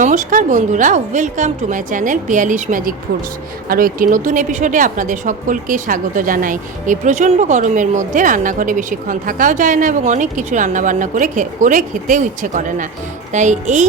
নমস্কার বন্ধুরা welcome to my channel Piyali's magic foods আরও একটি নতুন এপিসোডে আপনাদের সকলকে স্বাগত জানাই। এই প্রচণ্ড গরমের মধ্যে রান্নাঘরে বেশিক্ষণ থাকাও যায় না এবং অনেক কিছু রান্নাবান্না করে করে খেতেও ইচ্ছে করে না। তাই এই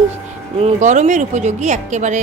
গরমের উপযোগী একেবারে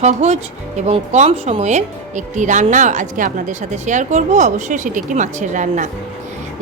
সহজ এবং কম সময়ের একটি রান্না আজকে আপনাদের সাথে শেয়ার করব। অবশ্যই সেটি একটি মাছের রান্না।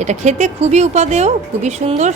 এটা খেতে খুবই উপাদেয়, খুবই সুন্দর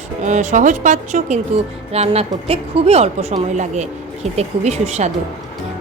সহজ পাচ্য কিন্তু রান্না করতে খুবই অল্প সময় লাগে, খেতে খুবই সুস্বাদু।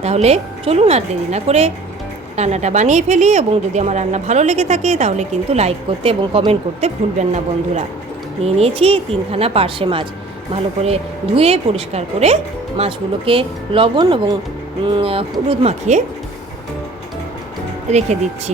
তাহলে চলুন আর দেরি না করে রান্নাটা বানিয়ে ফেলি এবং যদি আমার রান্না ভালো লেগে থাকে তাহলে কিন্তু লাইক করতে এবং কমেন্ট করতে ভুলবেন না বন্ধুরা। নিয়ে নিয়েছি তিনখানা পার্শে মাছ। ভালো করে ধুয়ে পরিষ্কার করে মাছগুলোকে লবণ এবং হলুদ মাখিয়ে রেখে দিচ্ছি।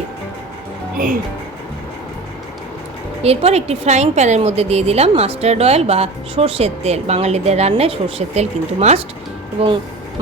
এরপর একটি ফ্রাইং প্যানের মধ্যে দিয়ে দিলাম মাস্টার্ড অয়েল বা সর্ষের তেল। বাঙালিদের রান্নায় সর্ষের তেল কিন্তু মাস্ট এবং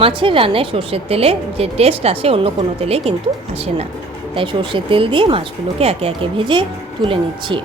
মাছের রান্নায় সর্ষের তেলে যে টেস্ট আসে অন্য কোনো তেলেই কিন্তু আসে না। তাই সর্ষের তেল দিয়ে মাছগুলোকে একে একে ভেজে তুলে নিচ্ছি।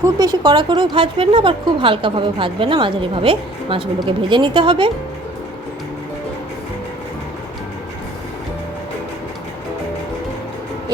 খুব বেশি কড়া করেও ভাজবেন না, আবার খুব হালকাভাবে ভাজবেন না, মাঝারিভাবে মাছগুলোকে ভেজে নিতে হবে।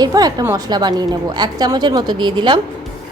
এরপর একটা মশলা বানিয়ে নেব। এক চামচের মতো দিয়ে দিলাম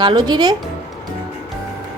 কালো জিরে,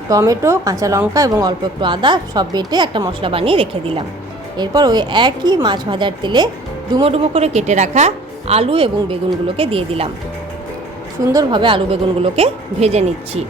টমেটো, কাঁচা লঙ্কা এবং অল্প একটু আদা সব বেটে একটা মশলা বানিয়ে রেখে দিলাম। এরপর ওই একই মাছ ভাজার তেলে ডুমো ডুমো করে কেটে রাখা আলু এবং বেগুনগুলোকে দিয়ে দিলাম। সুন্দরভাবে আলু বেগুনগুলোকে ভেজে নিচ্ছি।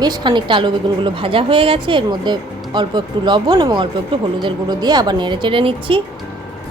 বেশ খানিকটা আলু বেগুনগুলো ভাজা হয়ে গেছে। এর মধ্যে অল্প একটু লবণ এবং অল্প একটু হলুদের গুঁড়ো দিয়ে আবার নেড়ে চেড়ে নিচ্ছি।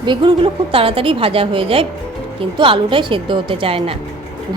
বেগুনগুলো খুব তাড়াতাড়ি ভাজা হয়ে যায়, কিন্তু আলুটাই সেদ্ধ হতে চায় না।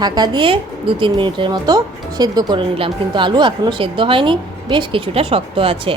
ঢাকা দিয়ে দু তিন মিনিটের মতো সেদ্ধ করে নিলাম, কিন্তু আলু এখনও সেদ্ধ হয়নি, বেশ কিছুটা শক্ত আছে।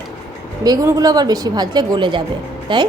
বেগুনগুলো আবার বেশি ভাজলে গলে যাবে। তাই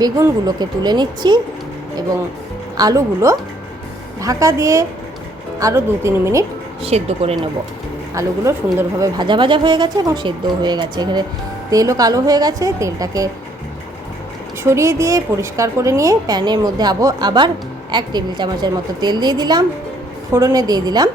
বেগুনগুলোকে তুলে নিচ্ছি এবং আলুগুলো ঢাকা দিয়ে আরও দু তিন মিনিট সেদ্ধ করে নেব। আলুগুলো সুন্দরভাবে ভাজা ভাজা হয়ে গেছে এবং সেদ্ধও হয়ে গেছে। এখানে তেলও কালো হয়ে গেছে, তেলটাকে সরিয়ে দিয়ে পরিষ্কার করে নিয়ে প্যানের মধ্যে আবো আবার এক টেবিল চামচের মতো তেল দিয়ে দিলাম, ফোড়নে দিয়ে দিলাম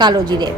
কালো জিরে।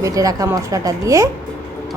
বেটে রাখা মশলাটা দিয়ে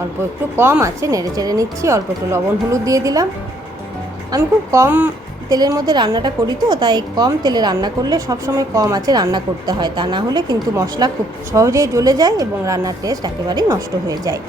অল্প একটু কম আছে নেড়ে চেড়ে নিচ্ছি, অল্প একটু লবণ হলুদ দিয়ে দিলাম। আমি খুব কম তেলের মধ্যে রান্নাটা করি তো, তাই কম তেলে রান্না করলে সবসময় কম আছে রান্না করতে হয়, তা না হলে কিন্তু মশলা খুব সহজেই জ্বলে যায় এবং রান্নার টেস্ট একেবারেই নষ্ট হয়ে যায়।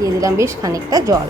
দিয়ে দিলাম বেশ খানিকটা জল।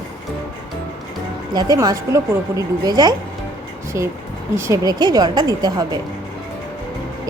যাতে মাছগুলো পুরোপুরি ডুবে যায়, সেই হিসেব রেখে জলটা দিতে হবে।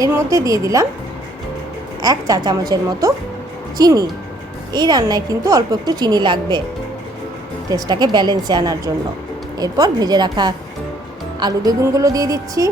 এর মধ্যে দিয়ে দিলাম এক চা চামচের মতো চিনি। এই রান্নায় কিন্তু অল্প একটু চিনি লাগবে, টেস্টটাকে ব্যালেন্সে আনার জন্য। এরপর ভেজে রাখা আলু বেগুনগুলো দিয়ে দিচ্ছি।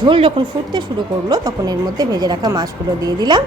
ঝোল যখন ফুটতে শুরু করল, তখন এর মধ্যে ভেজে রাখা মাছগুলো দিয়ে দিলাম।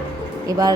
এবার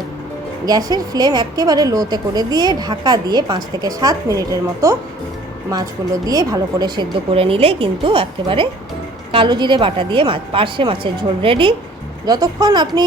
গ্যাসের ফ্লেম একেবারে লোতে করে দিয়ে ঢাকা দিয়ে পাঁচ থেকে সাত মিনিটের মতো মাছগুলো দিয়ে ভালো করে সেদ্ধ করে নিলেই কিন্তু একেবারে কালো জিরে বাটা দিয়ে মাছ পার্শে মাছের ঝোল রেডি যতক্ষণ আপনি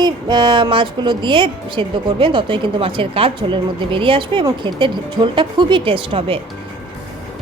মাছগুলো দিয়ে সেদ্ধ করবেন, ততই কিন্তু মাছের কাজ ঝোলের মধ্যে বেরিয়ে আসবে এবং খেতে ঝোলটা খুবই টেস্ট হবে।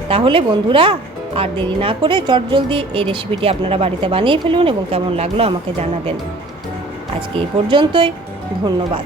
তাহলে বন্ধুরা, আর দেরি না করে চটজলদি এই রেসিপিটি আপনারা বাড়িতে বানিয়ে ফেলুন এবং কেমন লাগল আমাকে জানাবেন। আজকে এই পর্যন্তই, ধন্যবাদ।